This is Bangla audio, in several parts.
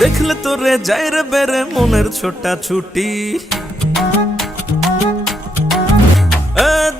দেখলে তোরে যাই রে বেরে মনের ছোটা ছুটি।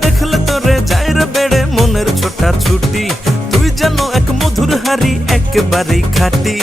দেখলে তোরে যাই রে বেড়ে মনের ছোটা ছুটি। তুই যেন এক মধুর হারি একেবারেই খাটি।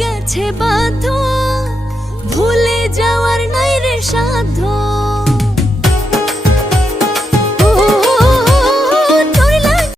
গেছে বাধ্য